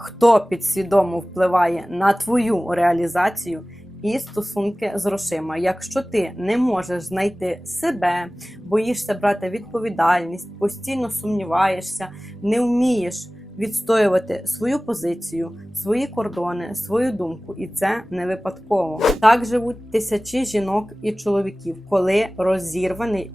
хто підсвідомо впливає на твою реалізацію і стосунки з грошима. Якщо ти не можеш знайти себе, боїшся брати відповідальність, постійно сумніваєшся, не вмієш відстоювати свою позицію, свої кордони, свою думку, і це не випадково. Так живуть тисячі жінок і чоловіків, коли розірваний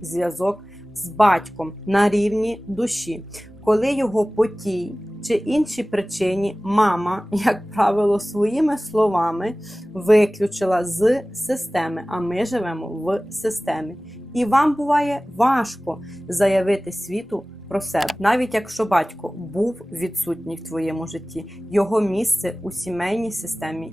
зв'язок з батьком на рівні душі, коли його по тій чи іншій причині мама, як правило, своїми словами виключила з системи, а ми живемо в системі. І вам буває важко заявити світу про себе, навіть якщо батько був відсутній в твоєму житті, його місце у сімейній системі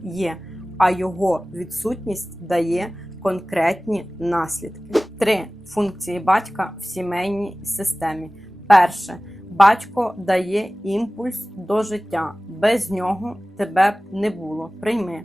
є, а його відсутність дає конкретні наслідки. Три функції батька в сімейній системі. Перше, батько дає імпульс до життя. Без нього тебе б не було. Прийми.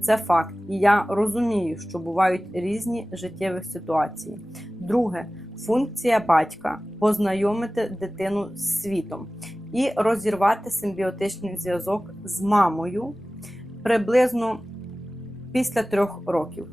Це факт, і я розумію, що бувають різні життєві ситуації. Друге, функція батька познайомити дитину з світом і розірвати симбіотичний зв'язок з мамою приблизно після трьох років.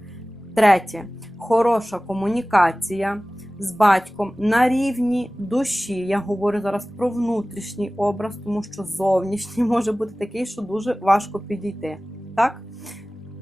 Третє, хороша комунікація з батьком на рівні душі. Я говорю зараз про внутрішній образ, тому що зовнішній може бути такий, що дуже важко підійти. Так?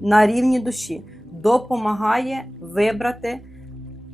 На рівні душі допомагає вибрати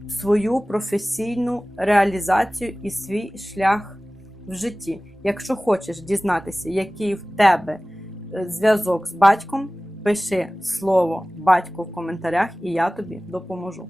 свою професійну реалізацію і свій шлях в житті. Якщо хочеш дізнатися, який в тебе е, зв'язок з батьком, пиши слово батько в коментарях, і я тобі допоможу.